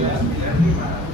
Kalau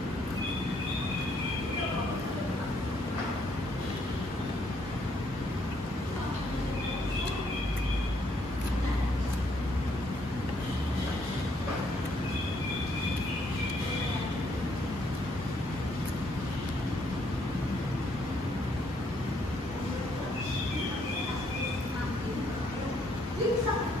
Quem sabe?